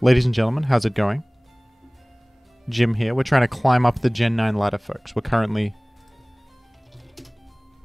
Ladies and gentlemen, how's it going? Jim here. We're trying to climb up the Gen 9 ladder, folks. We're currently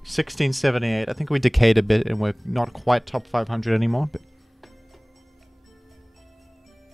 1678. I think we decayed a bit and we're not quite top 500 anymore, but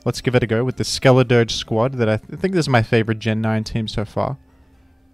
let's give it a go with the Skeledirge squad that I, th I think this is my favorite Gen 9 team so far.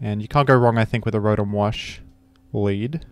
And you can't go wrong, I think, with a Rotom Wash lead.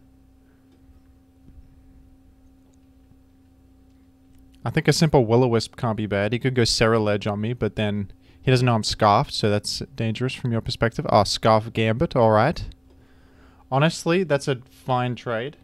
I think a simple Will-O-Wisp can't be bad. He could go Ceruledge on me, but then he doesn't know I'm Scarfed, so that's dangerous from your perspective. Ah, oh, Scarf Gambit, alright. Honestly, that's a fine trade.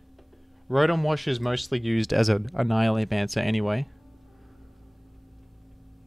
Rotom Wash is mostly used as an Annihilape answer anyway.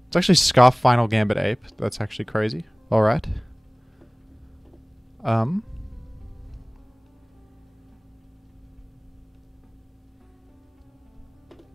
It's actually Scarf Final Gambit Ape. That's actually crazy. Alright. Um...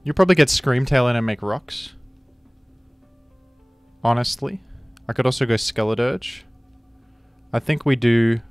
You probably get Screamtail in and make rocks. Honestly. I could also go Skeledirge. I think we do...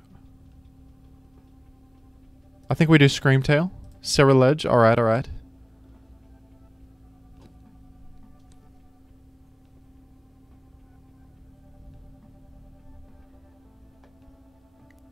I think we do Screamtail. Ceruledge. Alright, alright.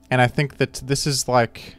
And I think that this is like...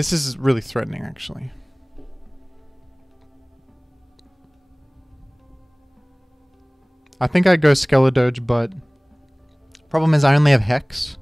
This is really threatening, actually. I think I'd go Skeledoge, but... Problem is I only have Hex.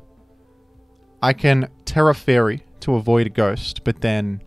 I can Tera Fairy to avoid a Ghost, but then...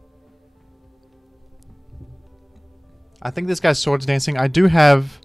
I think this guy's Swords Dancing. I do have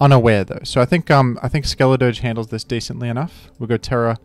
Unaware, though. So I think um I think Skeledirge handles this decently enough. We'll go Tera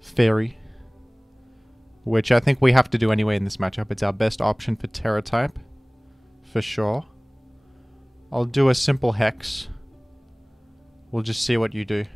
Fairy. Which I think we have to do anyway in this matchup. It's our best option for Tera type. For sure. I'll do a simple Hex. We'll just see what you do.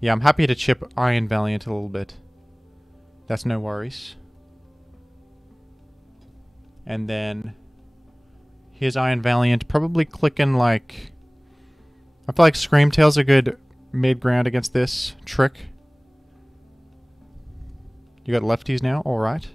Yeah, I'm happy to chip Iron Valiant a little bit. That's no worries. And then... Here's Iron Valiant. Probably clicking like... I feel like Screamtail's a good mid-ground against this trick. You got lefties now? Alright.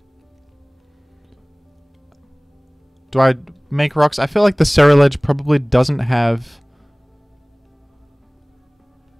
Do I make rocks? I feel like the Ceruledge probably doesn't have...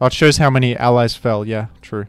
Oh, it shows how many allies fell. Yeah, true.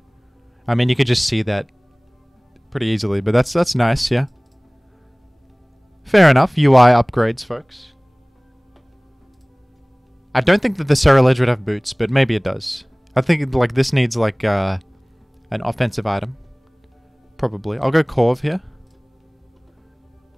I mean, you could just see that pretty easily, but that's that's nice, yeah. Fair enough. UI upgrades, folks. I don't think that the Ceruledge would have boots, but maybe it does. I think like this needs like uh, an offensive item. Probably. I'll go Corv here.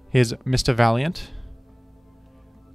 Here's Mr. Valiant.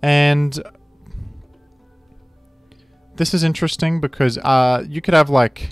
And this is interesting because uh, you could have like...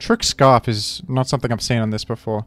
Trick Scarf is not something I've seen on this before.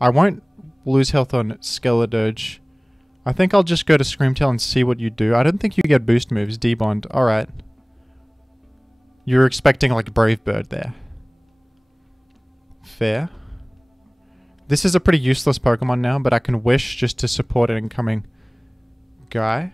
I won't lose health on Skeledirge. I think I'll just go to Screamtail and see what you do. I don't think you get boost moves. D-Bond. Alright. You're expecting like Brave Bird there. Fair. This is a pretty useless Pokemon now, but I can wish just to support an incoming guy.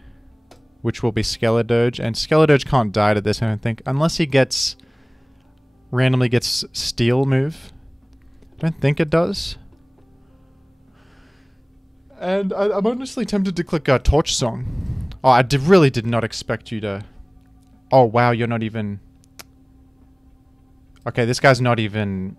Which will be Skeledirge. And Skeledirge can't die to this, I don't think. Unless he gets... Randomly gets Steel move. I don't think it does. And I, am honestly tempted to click a Torch Song. Oh, I did, really did not expect you to... Oh, wow, you're not even... Okay, this guy's not even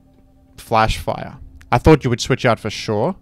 Flash Fire. I thought you would switch out for sure.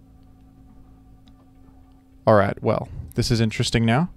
Alright, well, this is interesting now.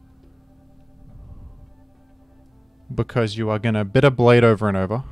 Because you are going to Bitter Blade over and over.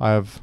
I have...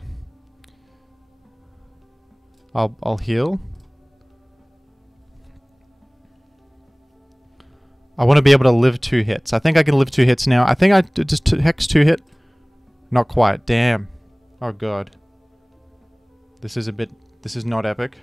I'll, I'll heal. I want to be able to live two hits. I think I can live two hits now. I think I just hex two hit. Not quite. Damn. Oh god. This is a bit this is not epic.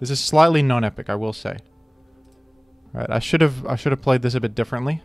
This is slightly non-epic, I will say. Right, I should have I should have played this a bit differently.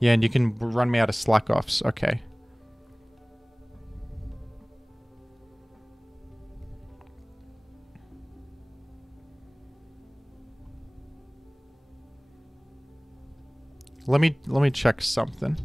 Yeah, and you can run me out of slack offs. Okay. Let me let me check something.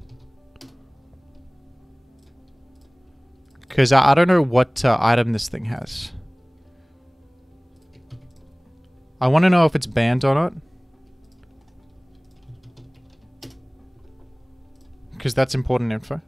Because I, I don't know what uh, item this thing has. I want to know if it's banned or not. Because that's important info.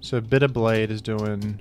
So Bitter Blade is doing...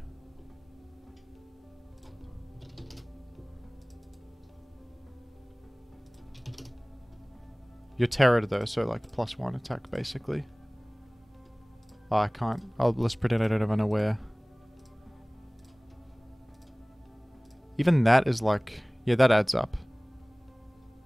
your terror though, so like plus one attack basically. Oh, I can't. I'll, let's pretend I don't have Unaware. Even that is like... Yeah, that adds up.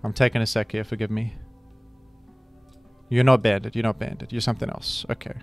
I'm taking a sec here, forgive me. You're not banded, you're not banded. You're something else. Okay.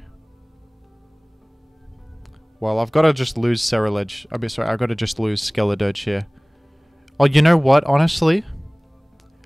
Well, I've got to just lose Ceruledge. I'll be sorry, I've got to just lose Skeledirge here. Oh, you know what, honestly?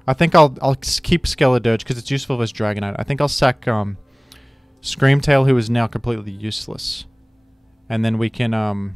I think I'll I'll keep Skeledirge because it's useful versus Dragonite. I think I'll sack um, Screamtail, who is now completely useless. And then we can... um.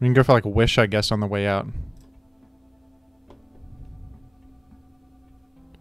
We can go for like a Wish, I guess, on the way out.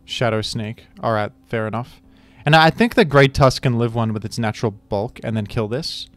Shadow Sneak. Alright, fair enough. And I think the Great Tusk can live one with its natural bulk and then kill this.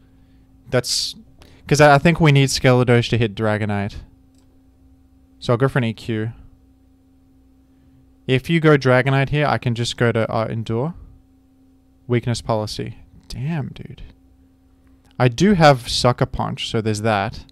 That's... Because I think we need Skeledirge to hit Dragonite. So I'll go for an EQ. If you go Dragonite here, I can just go to uh, Endure. Weakness Policy. Damn, dude. I do have Sucker Punch, so there's that.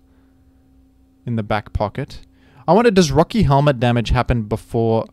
In the back pocket. I wonder, does Rocky Helmet damage happen before...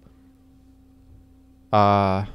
Uh...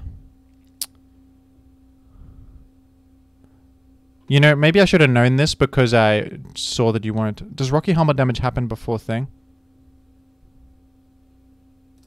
You know, maybe I should have known this because I saw that you weren't. Does Rocky Helmet damage happen before thing?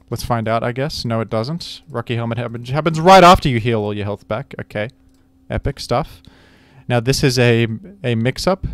Let's find out, I guess. No, it doesn't. Rocky Helmet happens happens right after you heal all your health back. Okay. Epic stuff. Now, this is a, a mix-up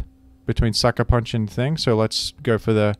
between Sucker Punch and Thing, so let's go for the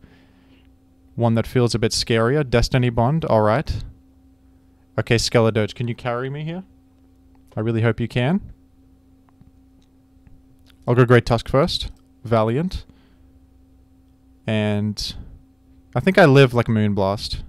one that feels a bit scarier. Destiny Bond, alright. Okay, Skeledirge, can you carry me here? I really hope you can. I'll go Great Tusk first. Valiant. And I think I live like Moonblast.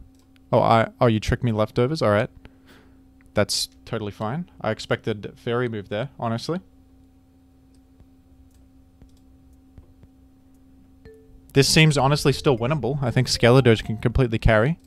Oh, I oh you tricked me leftovers. All right, that's totally fine. I expected fairy move there, honestly. This seems honestly still winnable. I think Skeledirge can completely carry.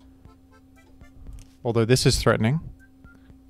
Although this is threatening.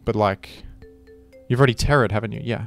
But like, you've already terrored, haven't you? Yeah.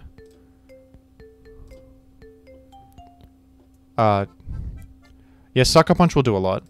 Uh, yeah, Sucker Punch will do a lot.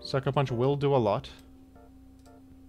Sucker Punch will do a lot.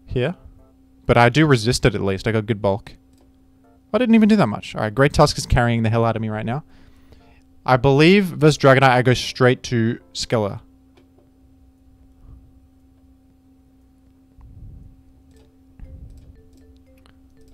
Here. But I do resist it at least. I got good bulk. I didn't even do that much. Alright, Great Tusk is carrying the hell out of me right now. I believe versus Dragonite, I go straight to Skella.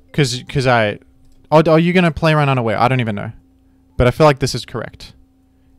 Because cause I... Oh, are you going to play around unaware? I don't even know. But I feel like this is correct.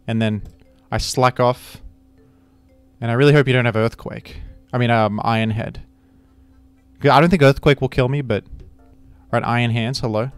And then I slack off. And I really hope you don't have Earthquake. I mean, um, Iron Head. I don't think Earthquake will kill me, but... Right, Iron Hands, hello.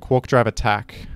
Quark Drive attack.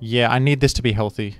Yeah, I need this to be healthy.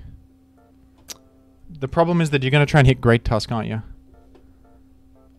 The problem is that you're going to try and hit Great Tusk, aren't you?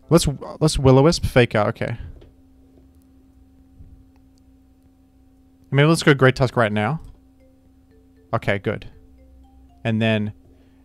Let's let's Will-O-Wisp fake out, okay. Maybe let's go Great Tusk right now. Okay, good. And then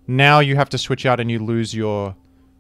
now you have to switch out and you lose your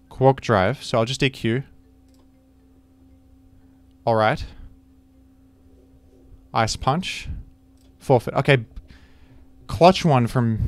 Quark Drive. So I'll just EQ. Alright. Ice Punch. Forfeit. Okay. Clutch one from...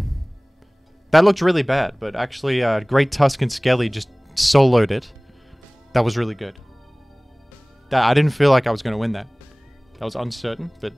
That looked really bad, but actually uh, Great Tusk and Skelly just soloed it. That was really good. That I didn't feel like I was going to win that. That was uncertain, but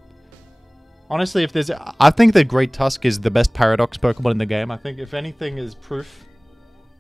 Honestly, if there's... I think that Great Tusk is the best Paradox Pokemon in the game. I think if anything is proof,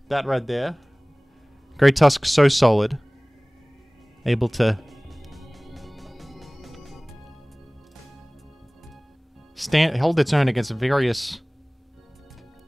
that right there. Great Tusk so solid. Able to... Stand, hold its own against various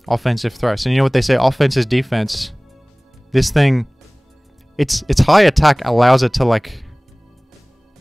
offensive threats. And you know what they say? Offense is defense. This thing... Its, its high attack allows it to, like...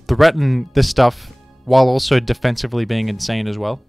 Threaten this stuff while also defensively being insane as well.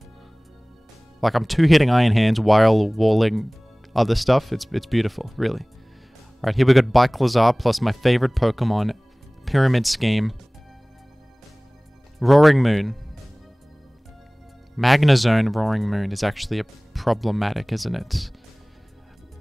Like I'm two hitting Iron Hands while walling other stuff. It's it's beautiful, really. Alright, here we got Bikelazar plus my favorite Pokemon, Pyramid Scheme. Roaring Moon. Magnezone Roaring Moon is actually a problematic, isn't it?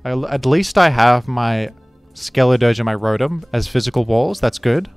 I, at least I have my Skeledoge and my Rotom as physical walls. That's good.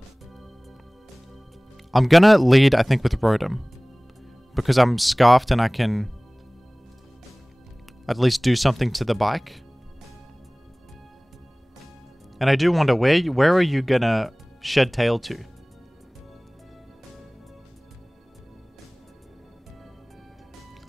I'm gonna lead, I think, with Rotom. Because I'm scarfed and I can at least do something to the bike. And I do wonder, where where are you gonna shed tail to?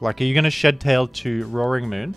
Like, are you gonna shed tail to Roaring Moon?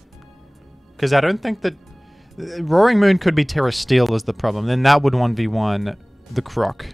Because I don't think that... Roaring Moon could be Tera Steel is the problem. Then that would 1v1 the Croc.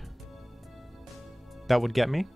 That would get me.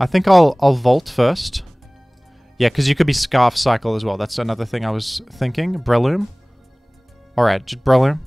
I think I'll I'll Volt first. Yeah, because you could be Scarf Cycle as well. That's another thing I was thinking. Breloom. Alright, just Breloom.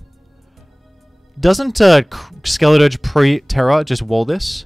Doesn't uh, Skeledoge pre-Tera just wall this?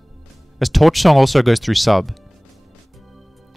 As Torch Song also goes through sub.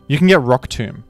You can get Rock Tomb.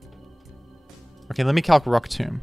Okay, let me calc Rock Tomb.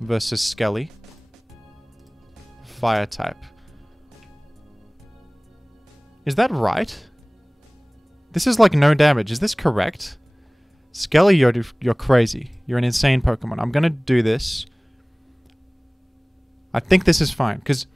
Versus Skelly. Fire type. Is that right? This is like no damage. Is this correct? Skelly, you're, you're crazy. You're an insane Pokemon. I'm going to do this. I think this is fine. Because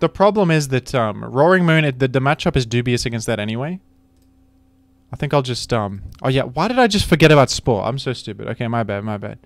the problem is that um, Roaring Moon, the, the matchup is dubious against that anyway. I think I'll just... um. Oh, yeah. Why did I just forget about Spore? I'm so stupid. Okay, my bad, my bad.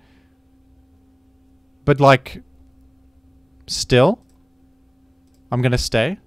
But, like... Still? I'm to stay?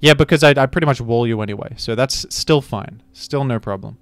Yeah, because I, I pretty much wall you anyway. So that's still fine. Still no problem.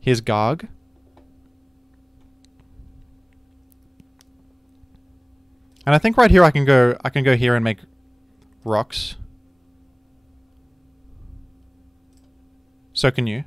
Here's Garg. And I think right here I can go I can go here and make rocks. So can you.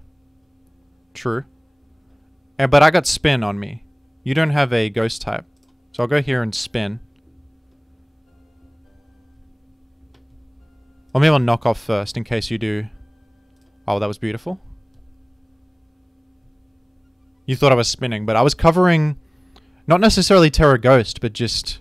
True. Yeah, but I got spin on me. You don't have a ghost type. So I'll go here and spin. Or maybe I'll knock off first in case you do. Oh, that was beautiful. You thought I was spinning, but I was covering not necessarily Tera Ghost, but just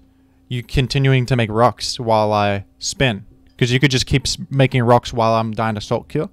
you continuing to make rocks while I spin. Because you could just keep making rocks while I'm dying to Salt Cure.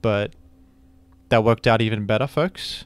But that worked out even better, folks.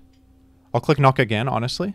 I'll click knock again, honestly.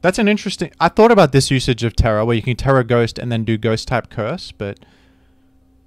That's an interesting... I thought about this usage of Tera, where you can Tera Ghost and then do Ghost type Curse, but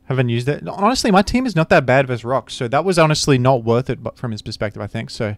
haven't used it. Honestly, my team is not that bad versus Rocks, so that was honestly not worth it but from his perspective, I think. So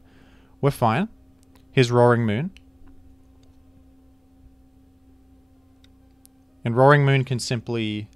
we're fine. Here's Roaring Moon. And Roaring Moon can simply...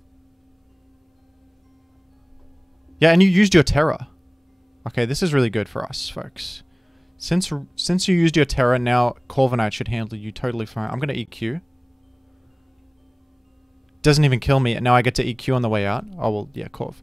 Yeah, and you used your Tera. Okay, this is really good for us, folks. Since since you used your Tera, now Corviknight should handle you totally fine. I'm going to EQ. Doesn't even kill me, and now I get to EQ on the way out. Oh, well, yeah, Corv.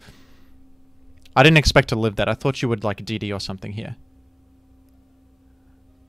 I didn't expect to live that. I thought you would, like, DD or something here.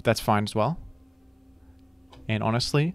That's fine as well. And honestly,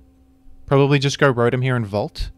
probably just go Rotom here and Volt.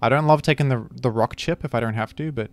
I don't love taking the, the Rock Chip if I don't have to, but...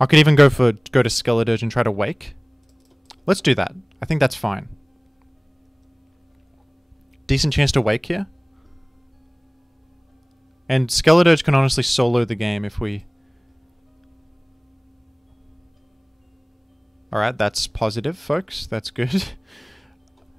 I could even go for go to Skeledirge and try to wake. Let's do that. I think that's fine. Decent chance to wake here. And Skeledirge can honestly solo the game if we... Alright, that's positive, folks. That's good.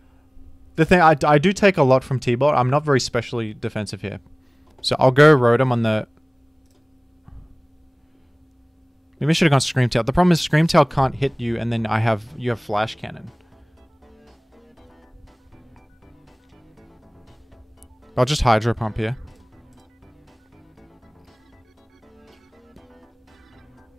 the thing, I, I do take a lot from T-Bolt. I'm not very specially defensive here. So I'll go Rotom on the Maybe I should have gone Screamtail. The problem is Screamtail can't hit you, and then I have you have Flash Cannon. I'll just Hydro Pump here.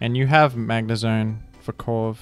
And you have Magnezone for Corv.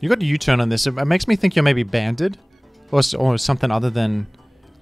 You got a U-turn on this. It makes me think you're maybe banded. Or, or something other than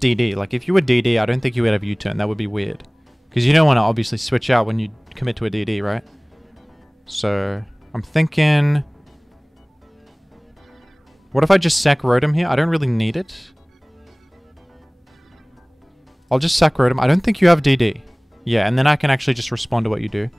DD. Like, if you were DD, I don't think you would have U-turn. That would be weird. Because you don't want to obviously switch out when you commit to a DD, right? So, I'm thinking... What if I just sack Rotom here? I don't really need it. I'll just sack Rotom. I don't think you have DD. Yeah, and then I can actually just respond to what you do.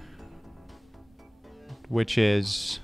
Which is...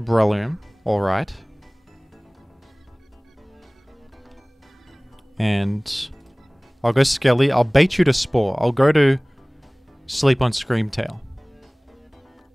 Breloom. Alright. And I'll go Skelly. I'll bait you to Spore. I'll go to sleep on Screamtail.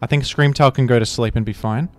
I think Screamtail can go to sleep and be fine.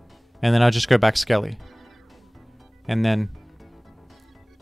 And then I'll just go back Skelly. And then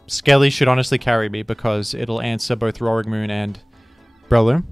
Skelly should honestly carry me because it'll answer both Roaring Moon and Breloom.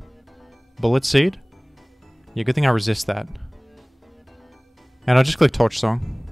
Bullet Seed. Yeah, good thing I resist that. And I'll just click Torch Song.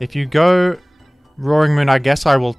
If you go Roaring Moon, I guess I will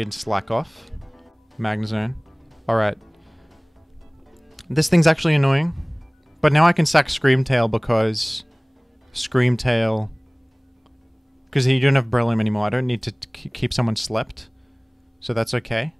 and slack off. Magnezone. Alright. This thing's actually annoying. But now I can sack Screamtail because Screamtail... Because you don't have Breloom anymore. I don't need to keep someone slept. So that's okay.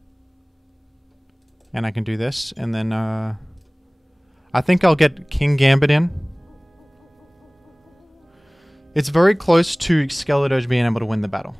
And I can do this. And then, uh... I think I'll get Kingambit in. It's very close to Skeledirge being able to win the battle.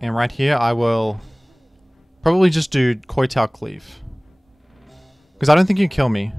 And right here, I will probably just do Kowtow Cleave. Because I don't think you kill me.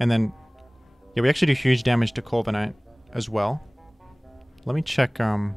And then, yeah, we actually do huge damage to Corviknight as well. Let me check, um...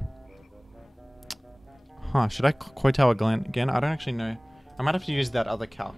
Huh, should I Kowtow again? I don't actually know. I might have to use that other calc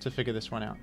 to figure this one out.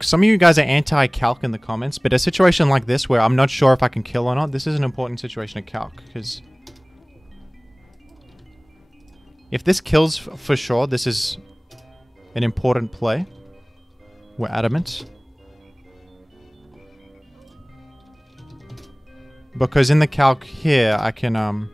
Some of you guys are anti-calc in the comments, but a situation like this where I'm not sure if I can kill or not, this is an important situation to calc, because... If this kills for sure, this is an important play. We're adamant. Because in the calc here, I can, um...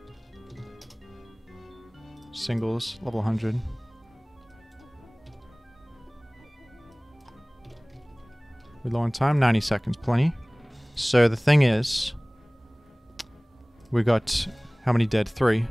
Singles, level 100. We're low on time, 90 seconds, plenty. So the thing is, we got how many dead? Three.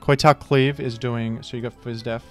Kowtow Cleave is doing, so you got Fizz Def.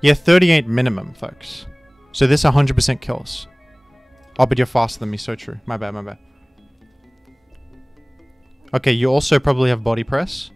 Yeah, 38 minimum, folks. So this 100% kills. Oh, but you're faster than me, so true. My bad, my bad. Okay, you also probably have Body Press.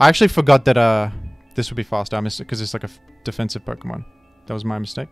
I actually forgot that, uh... This would be faster. I missed it because it's like a defensive Pokemon. That was my mistake.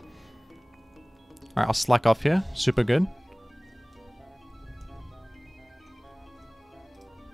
Alright, I'll slack off here. Super good.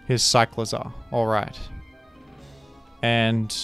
Here's Cyclizar. Alright. And...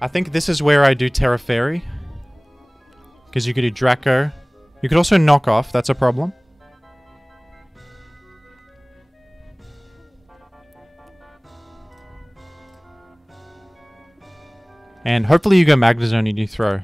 I think this is where I do Tera Fairy. Because you could do Draco. You could also knock off. That's a problem. And hopefully you go Magnezone and you throw.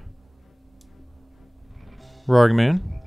Roaring Moon.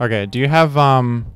Okay, do you have, um...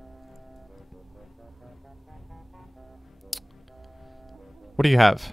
What do you have?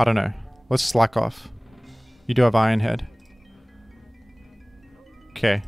I don't know. Let's slack off. You do have Iron Head. Okay.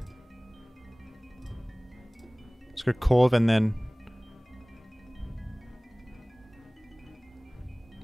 Let's go Corv and then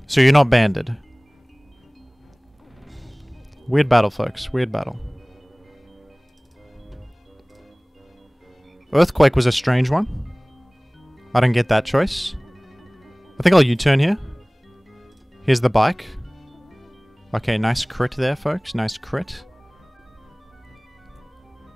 So you're not banded. Weird battle, folks. Weird battle. Earthquake was a strange one. I don't get that choice. I think I'll U-turn here. Here's the bike. Okay, nice crit there, folks. Nice crit.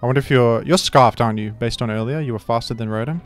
I wonder if you're... You're scarfed, aren't you? Based on earlier. You were faster than Rotom.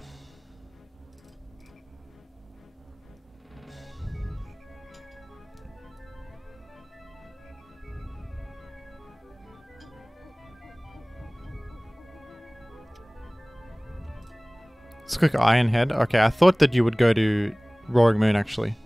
Let's click Iron Head. Okay, I thought that you would go to Roaring Moon, actually.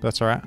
That's alright.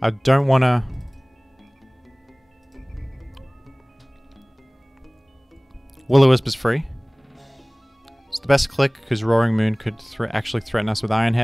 I don't want to... Will-O-Wisp is free. It's the best click because Roaring Moon could actually threaten us with Iron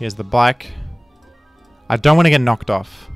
Here's the bike. I don't want to get knocked off.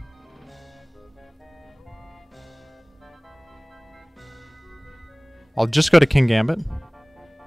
I'll just go to Kingambit.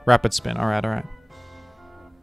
Rapid spin. Alright, alright.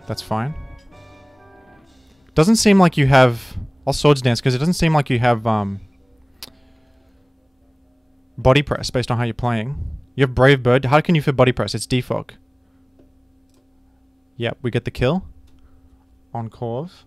That's fine. Doesn't seem like you have... I'll Swords Dance because it doesn't seem like you have um, Body press based on how you're playing. You have Brave Bird. How can you fit body press? It's defog. Yep, we get the kill. On Corv.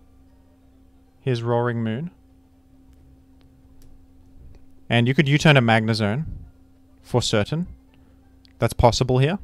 Here's Roaring Moon. And you could U-turn a Magnezone. For certain. That's possible here.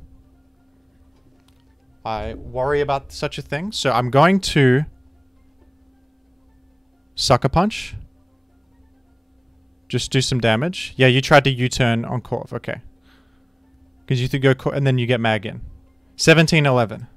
I worry about such a thing. So I'm going to... Sucker Punch. Just do some damage. Yeah, you tried to U-turn on Corv. Okay. Because you could go... And then you get Mag in. 1711.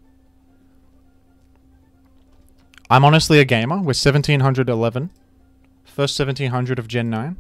I'm honestly a gamer with 1711. First 1700 of Gen 9.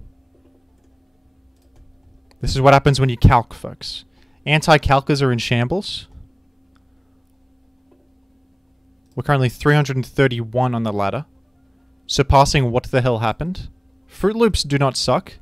This is what happens when you calc, folks. Anti-calcers are in shambles. We're currently 331 on the ladder. Surpassing what the hell happened. Fruit Loops do not suck.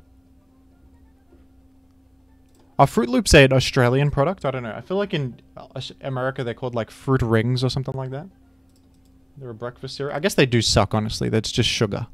Are Fruit Loops an Australian product? I don't know. I feel like in America they're called like Fruit Rings or something like that. They're a breakfast cereal. I guess they do suck, honestly. That's just sugar.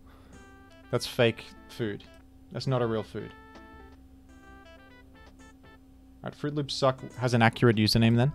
That's fake food. That's not a real food. Alright, Fruit Loops suck has an accurate username then.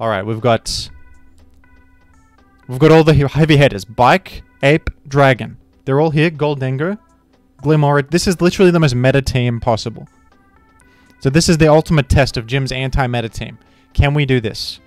Alright, we've got... We've got all the heavy hitters. Bike, Ape, Dragon. They're all here. Gholdengo, Glimmora. This is literally the most meta team possible. So this is the ultimate test of Jim's anti-meta team. Can we do this?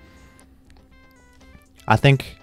I think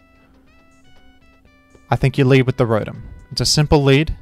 I think you lead with the Rotom. It's a simple lead.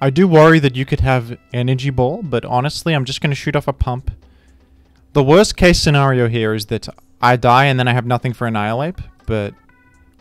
I do worry that you could have Energy Ball, but honestly, I'm just going to shoot off a pump. The worst case scenario here is that I die and then I have nothing for Annihilape, but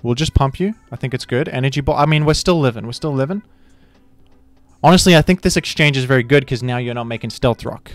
we'll just pump you. I think it's good. Energy Ball, I mean, we're still living. We're still living. Honestly, I think this exchange is very good because now you're not making Stealth Rock.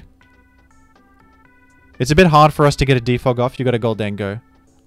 It's a bit hard for us to get a defog off. You got a Gholdengo.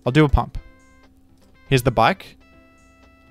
I'll do a pump. Here's the bike.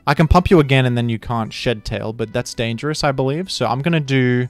I can pump you again and then you can't shed tail, but that's dangerous, I believe. So I'm going to do...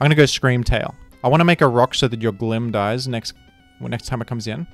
I'm going to go Scream Tail. I want to make a rock so that your Glim dies next well, next time it comes in.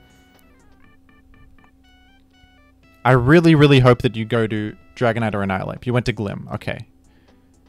I really, really hope that you go to Dragonite or Annihilape. You went to Glim. Okay.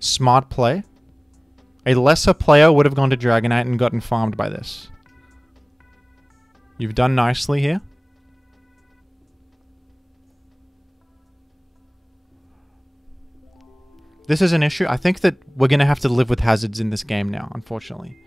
Smart play. A lesser player would have gone to Dragonite and gotten farmed by this. You've done nicely here. This is an issue. I think that we're going to have to live with hazards in this game now, unfortunately.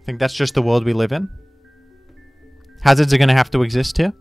I think that's just the world we live in. Hazards are going to have to exist here.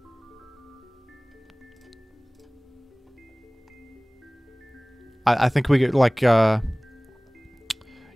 I, I think we get, like, uh...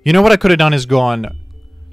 You know what I could have done is gone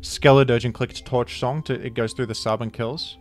Skeledirge and clicked Torch Song to it goes through the sub and kills.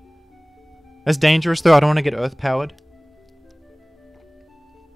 That's dangerous, though. I don't want to get Earth-powered.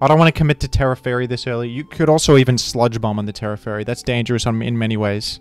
I don't want to commit to Tera Fairy this early. You could also even Sludge Bomb on the Tera Fairy. That's dangerous on, in many ways.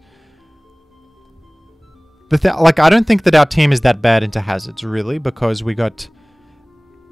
The th like, I don't think that our team is that bad into hazards, really, because we got...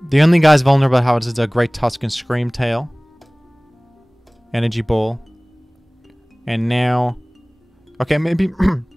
The only guys vulnerable to hazards are Great Tusk and Scream Tail. Energy Ball. And now... Okay, maybe...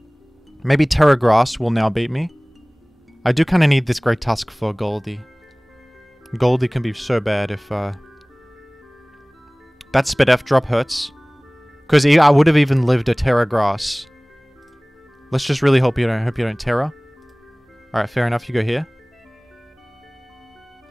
maybe Tera Grass will now beat me. I do kind of need this Great Tusk for Goldie. Goldie can be so bad if, uh... That Spadef drop hurts. Because I would have even lived a Tera Grass. Let's just really hope you don't hope you don't Tera. Alright, fair enough. You go here.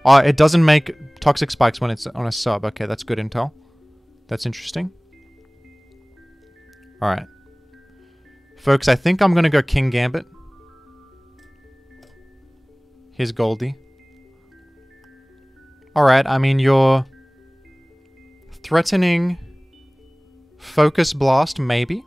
Oh, it doesn't make toxic spikes when it's on a sub. Okay, that's good intel. That's interesting. Alright. Folks, I think I'm going to go Kingambit. Here's Goldie. Alright, I mean, you're... Threatening... Focus Blast, maybe?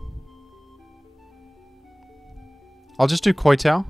I'll just do Kowtow.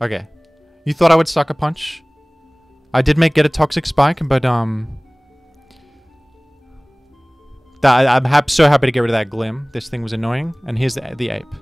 Okay. You thought I would Sucker Punch? I did make get a Toxic Spike, but, um... That, I'm so happy to get rid of that Glim. This thing was annoying. And here's the, the Ape.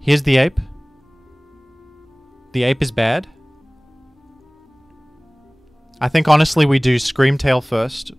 Here's the Ape. The Ape is bad. I think honestly we do Scream Tail first.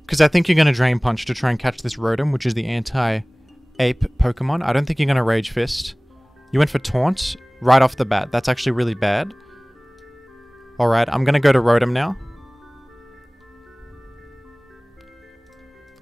Because I think you're going to Drain Punch to try and catch this Rotom, which is the anti-ape Pokemon. I don't think you're going to Rage Fist. You went for Taunt right off the bat. That's actually really bad. Alright, I'm going to go to Rotom now.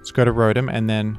Let's go to Rotom and then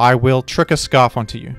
I will trick a scarf onto you.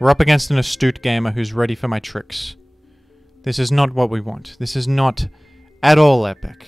We're up against an astute gamer who's ready for my tricks. This is not what we want. This is not at all epic.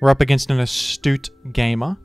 We're up against an astute gamer.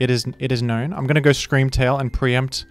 It is it is known. I'm gonna go Scream Tail and preempt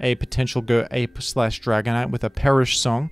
a potential go Ape slash Dragonite with a Perish Song.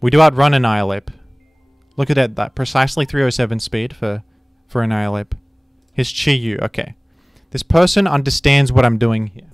We do outrun Annihilape. Look at that, that precisely 307 speed for for Annihilape. His Chi-Yu, okay. This person understands what I'm doing here.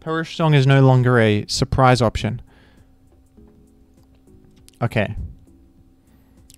Perish Song is no longer a surprise option. Okay.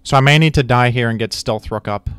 So I may need to die here and get Stealth Rock up.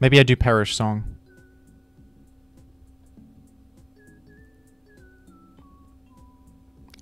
Maybe I do Perish Song.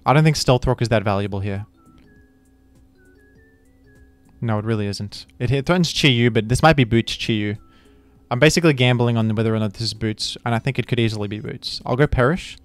I don't think Stealth Rock is that valuable here. No, it really isn't. It, it threatens Chi-Yu, but this might be Boots Chi-Yu. I'm basically gambling on whether or not this is Boots, and I think it could easily be Boots. I'll go Perish.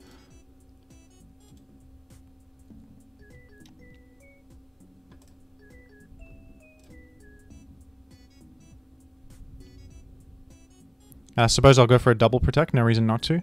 I suppose I'll go for a double protect, no reason not to.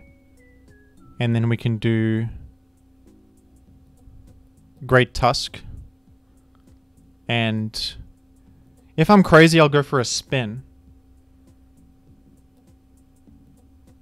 And then we can do Great Tusk. And if I'm crazy, I'll go for a spin.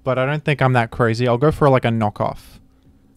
But I don't think I'm that crazy. I'll go for like a knockoff.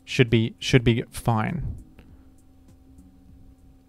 Should be should be fine.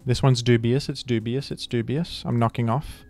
This one's dubious. It's dubious. It's dubious. I'm knocking off.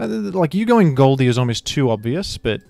Uh, like, you going Goldie is almost too obvious, but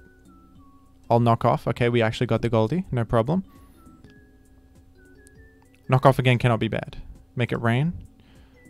I'll knock off. Okay, we actually got the Goldie. No problem. Knock off again cannot be bad. Make it rain.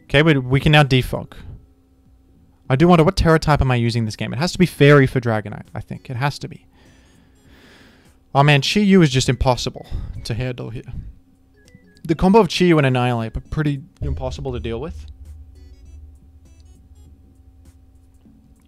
Okay, we, we can now defog. I do wonder, what Tera type am I using this game? It has to be Fairy for Dragonite, I think. It has to be. Oh man, Chi-Yu is just impossible to handle here. The combo of Chi-Yu and Annihilape are pretty impossible to deal with.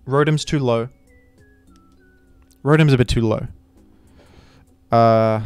Rotom's too low. Rotom's a bit too low. Uh,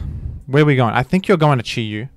where are we going? I think you're going to Chi-Yu.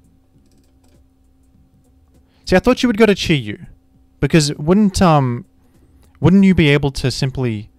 See, I thought you would go to Chi-Yu. Because wouldn't, um... Wouldn't you be able to simply...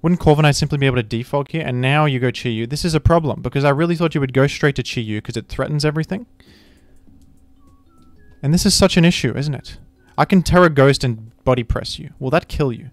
Wouldn't Corviknight simply be able to defog here? And now you go Chi-Yu. This is a problem, because I really thought you would go straight to Chi-Yu, because it threatens everything. And this is such an issue, isn't it? I can Tera Ghost and Body Press you. Will that kill you?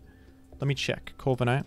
Let me check. Corviknight.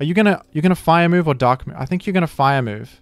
Are you gonna you're gonna fire move or dark move? I think you're gonna fire move,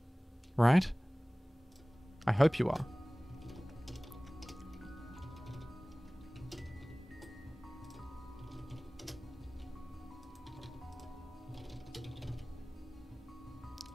right? I hope you are.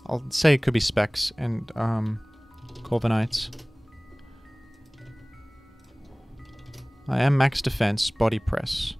I'll say it could be Specs and um, Corviknights. I am max defense, body press.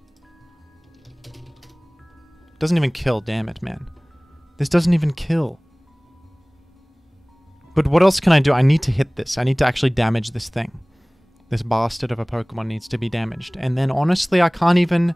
Doesn't even kill, damn it, man. This doesn't even kill. But what else can I do? I need to hit this. I need to actually damage this thing. This bastard of a Pokemon needs to be damaged. And then, honestly, I can't even...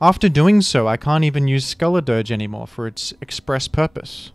After doing so, I can't even use Skeledirge anymore for its express purpose.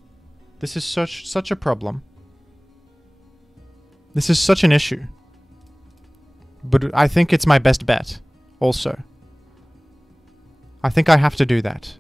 This is such such a problem. This is such an issue. But I think it's my best bet, also. I think I have to do that.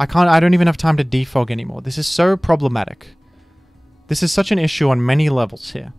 I can't, I don't even have time to defog anymore. This is so problematic. This is such an issue on many levels here.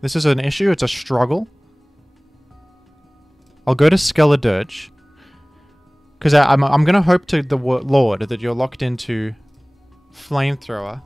This is an issue, it's a struggle. I'll go to Skeledirge. Because I'm, I'm going to hope to the Lord that you're locked into Flamethrower.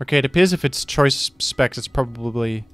Okay, it appears if it's choice specs, it's probably...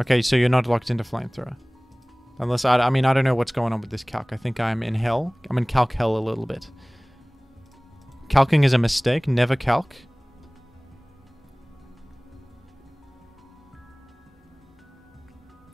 Okay, so you're not locked into flamethrower. Unless, I, I mean, I don't know what's going on with this calc. I think I'm in hell. I'm in calc hell a little bit. Calcing is a mistake. Never calc.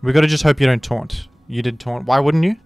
We gotta just hope you don't taunt. You did taunt. Why wouldn't you?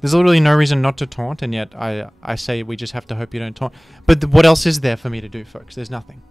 There's literally no reason not to taunt, and yet I I say we just have to hope you don't taunt. But what else is there for me to do, folks? There's nothing.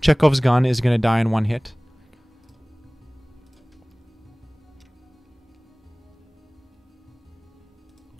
Chekhov's gun is going to die in one hit.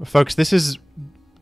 Folks, this is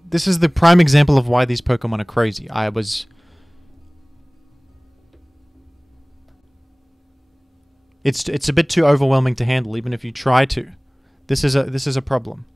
this is the prime example of why these Pokemon are crazy. I was... It's, it's a bit too overwhelming to handle, even if you try to. This is a this is a problem.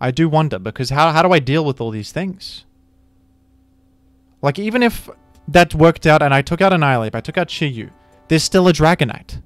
I do wonder because how how do I deal with all these things? Like even if that worked out and I took out Annihilape, I took out Chi-Yu, there's still a Dragonite.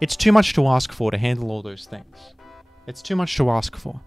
It's too much to ask for to handle all those things. It's too much to ask for.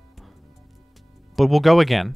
But we'll go again.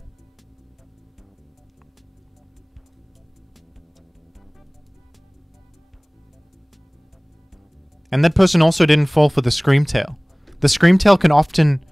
And that person also didn't fall for the Screamtail. The Screamtail can often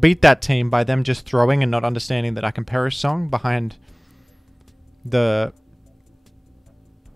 beat that team by them just throwing and not understanding that I can Perish Song behind the...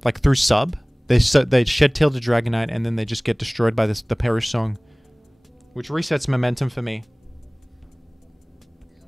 Like, through sub. They, they Shed Tail to Dragonite and then they just get destroyed by this, the Perish Song. Which resets momentum for me.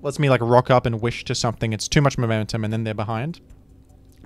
Lets me, like, rock up and wish to something. It's too much momentum and then they're behind.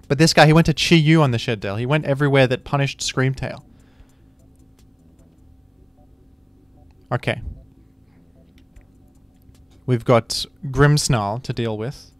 But this guy, he went to Chi-Yu on the Shed Tail. He went everywhere that punished Screamtail. Okay. We've got Grimmsnarl to deal with.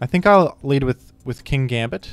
I think I'll lead with, with Kingambit.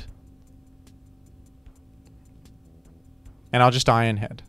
And I'll just Iron Head.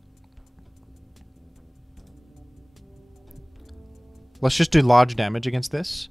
Let's just do large damage against this.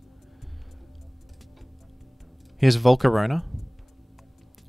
Here's Volcarona.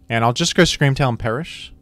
And I'll just go Screamtail and Perish.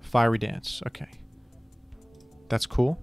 Fiery Dance. Okay. That's cool.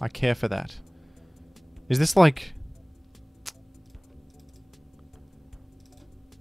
I care for that. Is this like...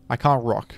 I can't rock.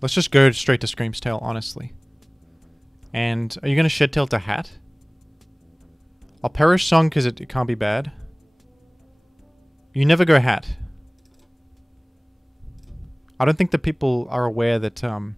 Let's just go straight to Scream's Tail, honestly. And are you going to Shed Tail to Hat? I'll Perish Song because it, it can't be bad. You never go hat. I don't think that people are aware that um,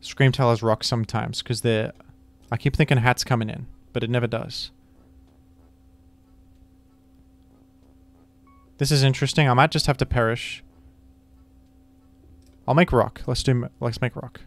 Screamtail has rock sometimes because they're. I keep thinking hat's coming in, but it never does. This is interesting. I might just have to perish. I'll make rock. Let's do. Let's make rock.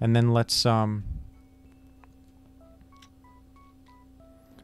And then let's um.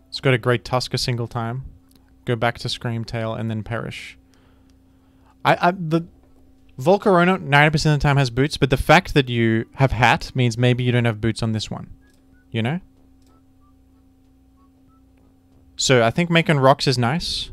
Let's go to Great Tusk a single time go back to Screamtail, and then perish. I, I the Volcarona 90% of the time has boots, but the fact that you have hat means maybe you don't have boots on this one. You know? So I think making rocks is nice.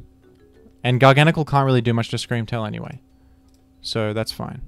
And Garganacl can't really do much to Screamtail anyway. So that's fine.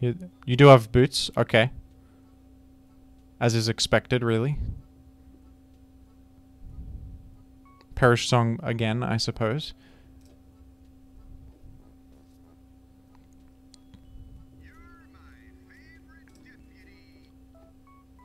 You do have boots? Okay. As is expected, really. Perish song again, I suppose.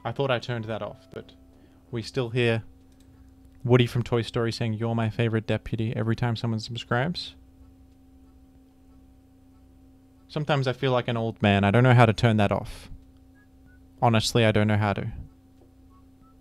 I thought I turned that off, but we still hear Woody from Toy Story saying, You're my favorite deputy every time someone subscribes. Sometimes I feel like an old man. I don't know how to turn that off. Honestly, I don't know how to.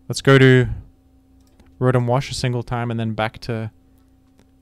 Let's go to Rotom Wash a single time and then back to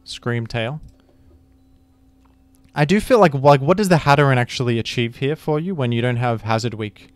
Scream Tail. I do feel like like what does the Hatterene actually achieve here for you when you don't have Hazard Week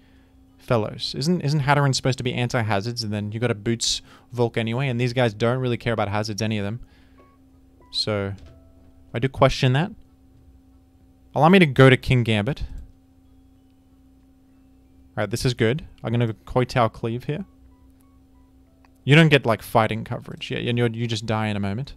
fellows? Isn't isn't Hatterene supposed to be anti-hazards and then you got a Boots Volk anyway and these guys don't really care about hazards any of them. So I do question that. Allow me to go to Kingambit. Alright, this is good. I'm gonna Kowtow Cleave here. You don't get like fighting coverage, yeah, and you you just die in a moment.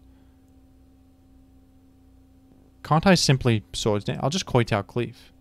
Can't I simply swords down? I'll just Kowtow Cleave.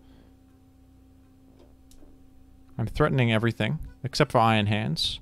I'm threatening everything, except for Iron Hands.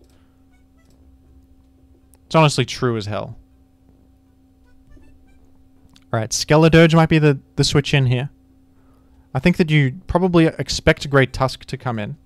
It's honestly true as hell. Alright, Skeledirge might be the, the switch in here. I think that you probably expect Great Tusk to come in.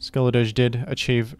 Skeledirge did achieve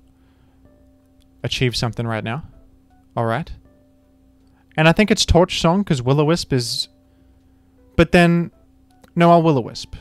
achieve something right now. Alright. And I think it's Torch Song because Will-O-Wisp is... But then... No, I'll Will-O-Wisp.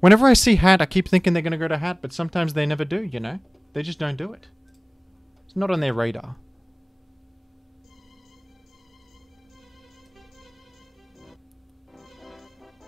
Whenever I see hat, I keep thinking they're going to go to hat, but sometimes they never do, you know? They just don't do it. It's not on their radar.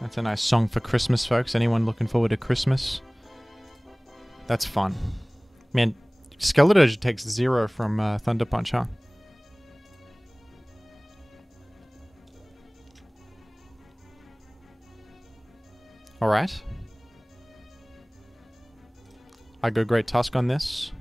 That's a nice song for Christmas, folks. Anyone looking forward to Christmas? That's fun. Man, Skeledirge takes zero from uh, Thunder Punch, huh? Alright. I go Great Tusk on this.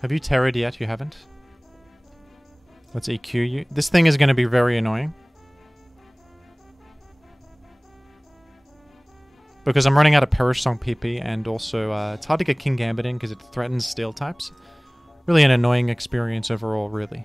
Have you terrored yet? You haven't? Let's EQ you. This thing is going to be very annoying. Because I'm running out of Perish Song PP and also uh, it's hard to get Kingambit in because it threatens steel types. Really an annoying experience overall, really.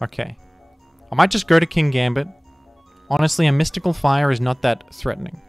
Okay. I might just go to Kingambit. Honestly, a Mystical Fire is not that threatening.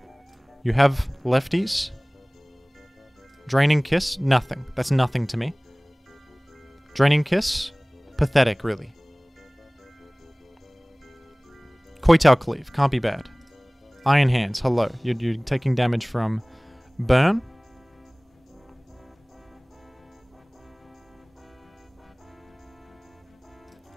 You have lefties. Draining Kiss? Nothing. That's nothing to me. Draining Kiss? Pathetic, really. Kowtow Cleave. Can't be bad. Iron Hands, hello. You're, you're taking damage from Burn.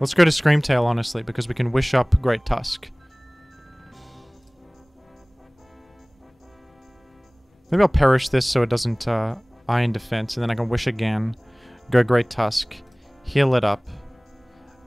Let's go to Screamtail, honestly, because we can wish up Great Tusk. Maybe I'll perish this so it doesn't uh, Iron Defense, and then I can wish again, go Great Tusk, heal it up,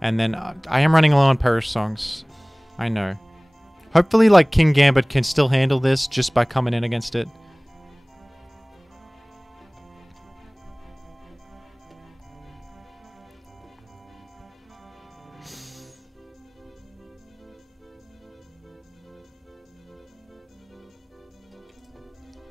and then uh, I am running low on Perish Songs. I know. Hopefully, like, Kingambit can still handle this just by coming in against it.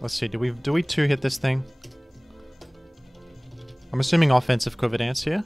Let's see, do we do we two hit this thing? I'm assuming offensive Quiver Dance here.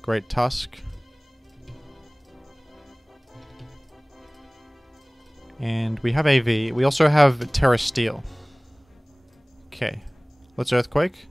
Great Tusk. And we have AV. We also have Tera Steel. Okay. Let's Earthquake.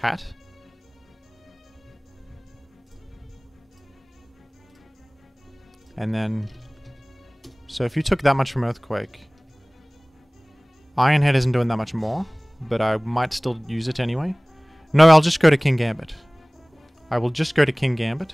Hat. And then... So if you took that much from Earthquake... Ironhead isn't doing that much more, but I might still use it anyway. No, I'll just go to Kingambit. I will just go to Kingambit.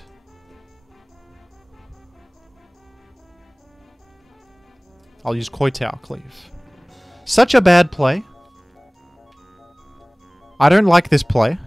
I'll use Kowtow Cleave. Such a bad play. I don't like this play.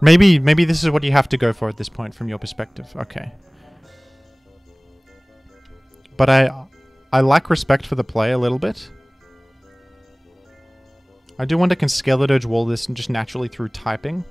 Maybe maybe this is what you have to go for at this point from your perspective. Okay. But I I lack respect for the play a little bit. I do wonder can Skeledirge wall this and just naturally through typing?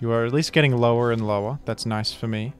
You are at least getting lower and lower. That's nice for me.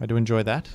I do enjoy that.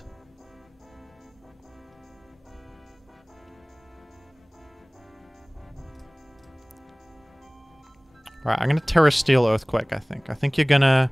Alright, I'm gonna Tera Steel Earthquake, I think. I think you're gonna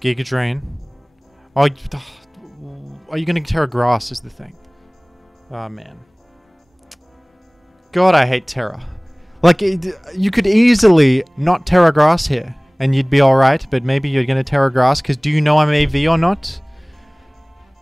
Giga Drain. Oh, are you gonna Tera Grass is the thing. Oh, man. God, I hate Tera. Like, it, you could easily not Tera Grass here, and you'd be alright, but maybe you're gonna Tera Grass, because do you know I'm AV or not?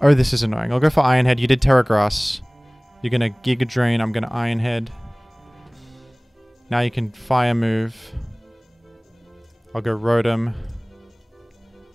Oh, this is annoying. I'll go for Iron Head. You did Tera Grass. You're gonna Giga Drain. I'm gonna Iron Head. Now you can Fire Move. I'll go Rotom.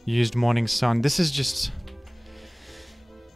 Used Morning Sun. This is just...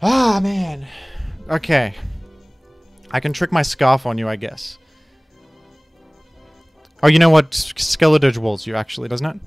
Ah, man. Okay. I can trick my Scarf on you, I guess. Oh, you know what? Skeledirge walls you, actually, doesn't it?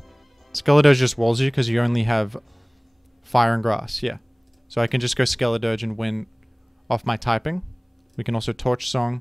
Skeledirge just walls you because you only have Fire and Grass. Yeah. So I can just go Skeledirge and win off my typing. We can also Torch Song.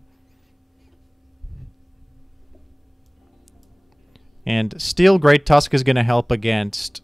And Steel Great Tusk is going to help against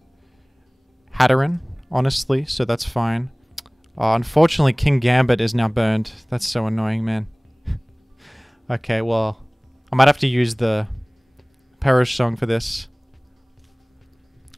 Hatterene, honestly, so that's fine. Uh, unfortunately, Kingambit is now burned. That's so annoying, man. okay, well, I might have to use the Perish Song for this.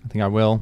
I think I will.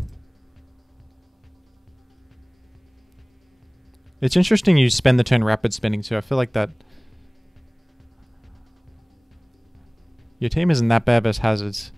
It's interesting you spend the turn rapid spinning too. I feel like that... Your team isn't that bad as hazards.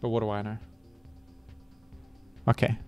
But what do I know? Okay.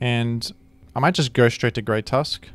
And I might just go straight to Great Tusk.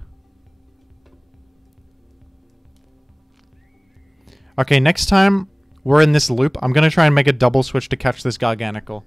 Okay, next time we're in this loop, I'm to try and make a double switch to catch this Garganacl.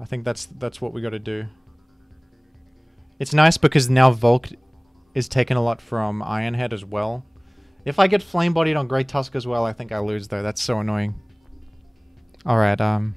I think that's that's what we got to do. It's nice because now Volk is taking a lot from Ironhead as well. If I get flame bodied on Great Tusk as well, I think I lose though. That's so annoying. Alright, um...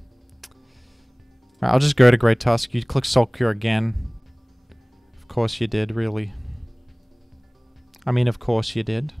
Right, I'll just go to Great Tusk. You click Salt Cure again. Of course you did, really. I mean, of course you did.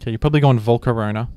Okay, you're probably going Volcarona.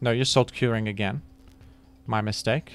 No, you're Salt Curing again. My mistake.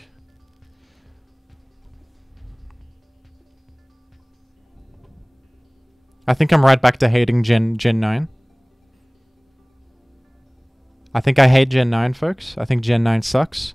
I think I'm right back to hating Gen Gen 9. I think I hate Gen 9, folks. I think Gen 9 sucks.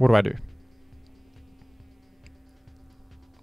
What do I do?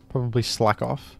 Probably slack off.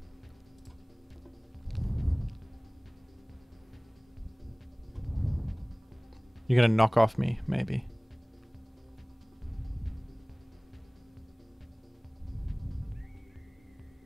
You're gonna knock off me, maybe.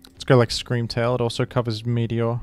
Let's go like Scream Tail. It also covers Meteor.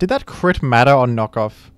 Did that crit matter on knockoff?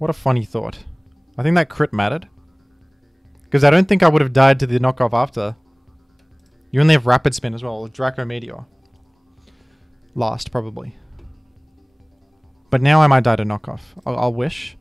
What a funny thought. I think that crit mattered. Because I don't think I would have died to the knockoff after. You only have Rapid Spin as well, Draco Meteor. Lost, probably. But now I might die to knockoff. I'll, I'll wish.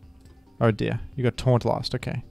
Oh dear, you got taunt lost. Okay.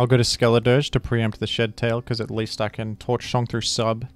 I'll go to Skeledirge to preempt the Shed Tail, because at least I can Torch Song through sub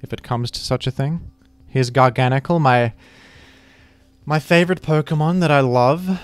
if it comes to such a thing. Here's Garganacl, my my favorite Pokemon that I love.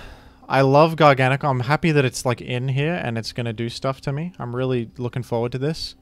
I love Garganacl. I'm happy that it's like in here and it's going to do stuff to me. I'm really looking forward to this.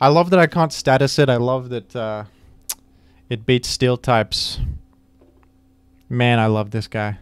I love that I can't status it. I love that uh, it beats steel types. Man, I love this guy.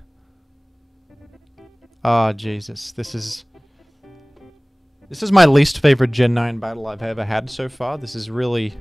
Oh, Jesus. This is... This is my least favorite Gen 9 battle I've ever had so far. This is really...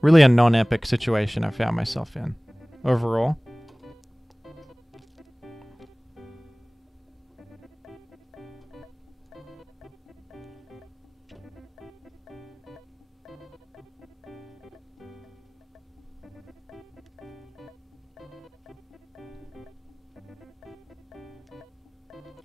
Really a non-epic situation I found myself in. Overall.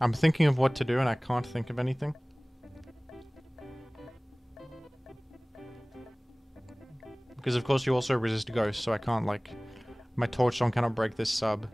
I'm thinking of what to do and I can't think of anything. Because of course you also resist ghosts, so I can't like... My torch don't kind of break this sub.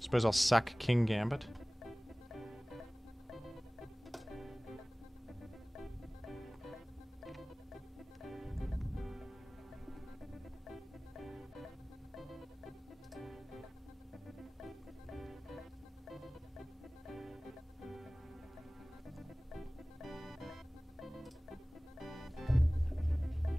Suppose I'll sack Kingambit.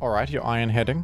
Alright, your iron heading.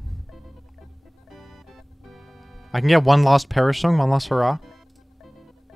I can get one last perish song, one last hurrah.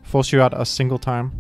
Force you out a single time.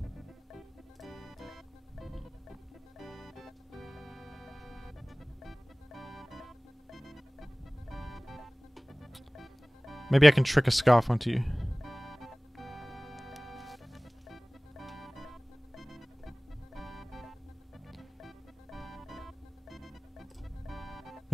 Maybe I can trick a scarf onto you.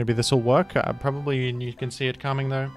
Maybe this will work. Uh, probably you can see it coming though.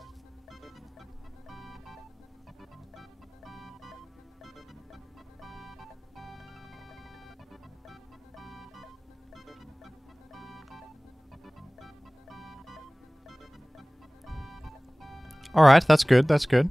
Alright, that's good, that's good.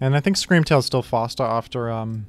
And I think Screamtail's still faster after, um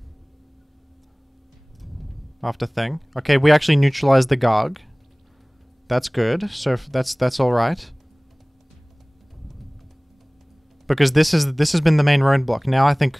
after thing. Okay, we actually neutralized the Garg. That's good. So that's that's all right. Because this is this has been the main roadblock. Now I think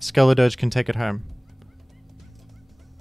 Skeledirge can take it home.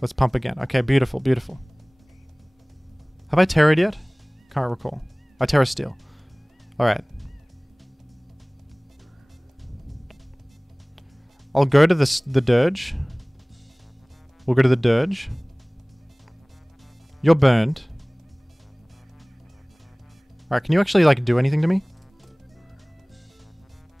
Let's pump again. Okay, beautiful, beautiful. Have I terrored yet? Can't recall. I terror steel. Alright. I'll go to this the dirge. We'll go to the dirge. You're burned. Alright, can you actually like do anything to me?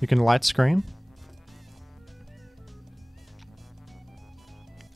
You can light screen.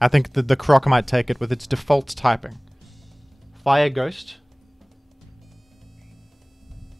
I think the, the croc might take it with its default typing. Fire Ghost.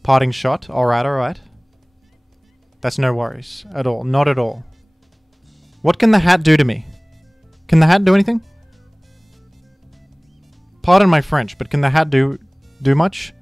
Parting Shot. Alright, alright. That's no worries. At all. Not at all. What can the hat do to me? Can the hat do anything? Pardon my French, but can the hat do do much?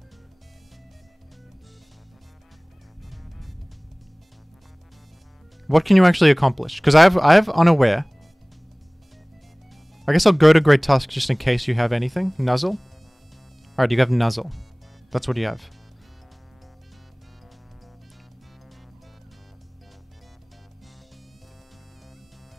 What can you actually accomplish? Because I have I have unaware. I guess I'll go to Great Tusk just in case you have anything. Nuzzle. Alright, you have Nuzzle. That's what you have.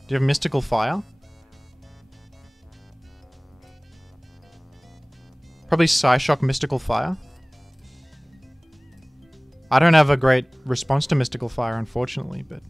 Do you have Mystical Fire? Probably Psyshock Mystical Fire. I don't have a great response to Mystical Fire, unfortunately, but...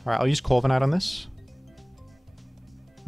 Alright, I'll use Corviknight on this.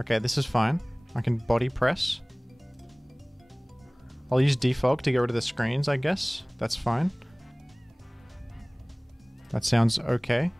Okay, this is fine. I can body press. I'll use defog to get rid of the screens, I guess. That's fine. That sounds okay.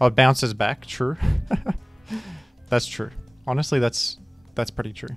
Oh, it bounces back. True. that's true. Honestly, that's that's pretty true.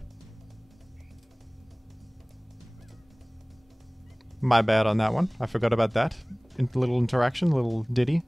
My bad on that one. I forgot about that. In little interaction, little ditty.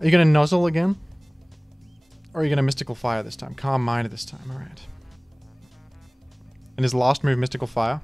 Are you gonna nuzzle again? Or are you gonna mystical fire this time? Calm mind this time. Alright. And his last move mystical fire.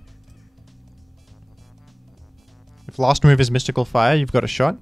If last move is Mystical Fire, you've got a shot.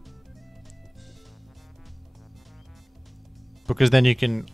Because then you can...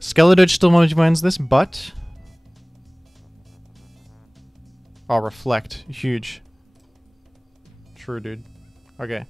Skeledirge still wins this, but... Oh, Reflect. Huge. True, dude. Okay.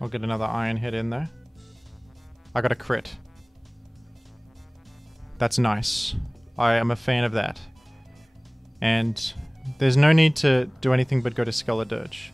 I'll get another iron hit in there. I got a crit. That's nice. I am a fan of that. And there's no need to do anything but go to Skeledirge.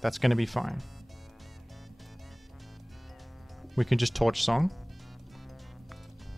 That's going to be fine. We can just Torch Song.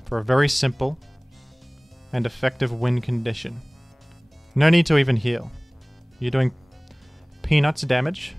For a very simple and effective win condition. No need to even heal. You're doing peanuts damage.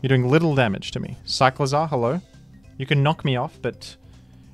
You're doing little damage to me. Cyclizar, hello. You can knock me off, but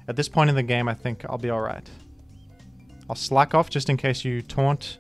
at this point in the game, I think I'll be alright. I'll slack off just in case you taunt.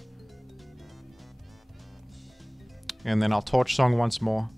And then I'll Torch Song once more.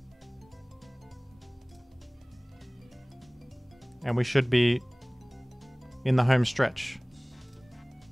And we should be in the home stretch.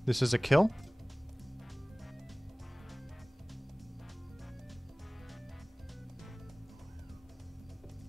This is a kill.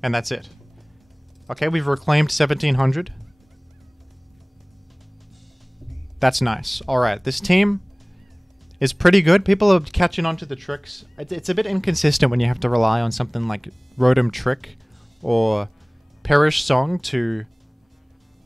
And that's it. Okay, we've reclaimed 1700. That's nice. All right, this team is pretty good. People are catching on to the tricks. It's a bit inconsistent when you have to rely on something like Rotom Trick or Perish Song to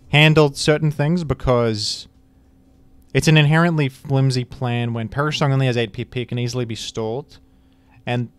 handle certain things because it's an inherently flimsy plan when Perish Song only has 8 PP, it can easily be stalled. And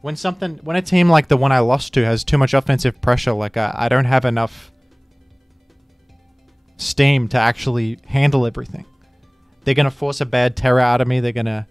when something when a team like the one I lost to has too much offensive pressure, like I, I don't have enough steam to actually handle everything. They're gonna force a bad Tera out of me. They're gonna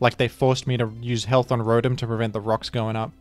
like they forced me to use health on Rotom to prevent the rocks going up,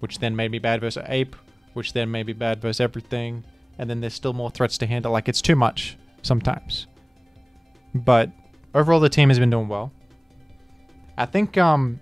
which then made me bad versus Ape, which then made me bad versus everything, and then there's still more threats to handle. Like it's too much sometimes. But overall, the team has been doing well. I think um,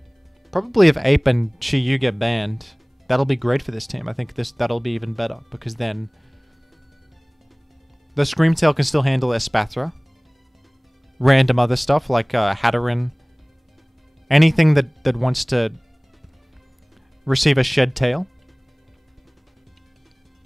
probably if Ape and Chi-Yu get banned, that'll be great for this team. I think this that'll be even better because then the Screamtail can still handle Espathra. random other stuff like uh, Hatterene. Anything that, that wants to receive a shed tail.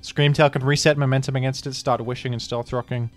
Screamtail can reset momentum against it, start wishing and stealth rocking.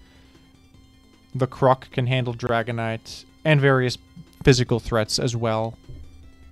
The Croc can handle Dragonite and various physical threats as well.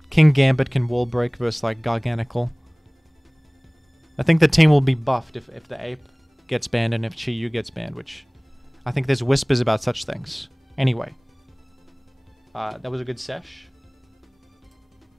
Kingambit can wall break versus like Garganacl. I think the team will be buffed if, if the ape gets banned and if Chi-Yu gets banned, which I think there's whispers about such things. Anyway, uh, that was a good sesh.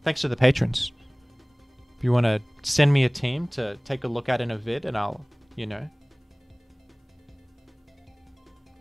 Thanks to the patrons. If you want to send me a team to take a look at in a vid, and I'll, you know,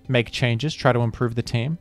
make changes, try to improve the team.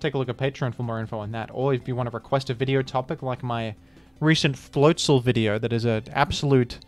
Take a look at Patreon for more info on that. Or if you want to request a video topic like my recent Floatzel video that is an absolute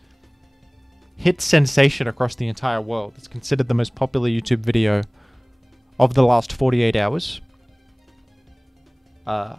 hit sensation across the entire world. It's considered the most popular YouTube video of the last 48 hours. Uh,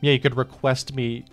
yeah, you could request me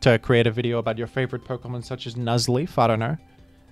to create a video about your favorite Pokemon, such as Nuzleaf. I don't know.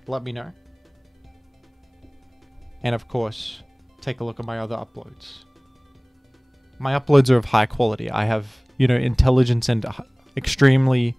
Let me know. And of course, take a look at my other uploads. My uploads are of high quality. I have, you know, intelligence and extremely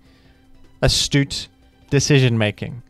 astute decision making.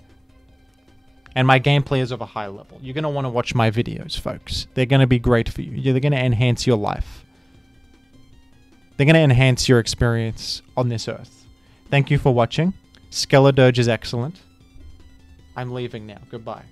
And my gameplay is of a high level. You're going to want to watch my videos, folks. They're going to be great for you. They're going to enhance your life. They're going to enhance your experience on this earth. Thank you for watching. Skeledirge is excellent. I'm leaving now. Goodbye.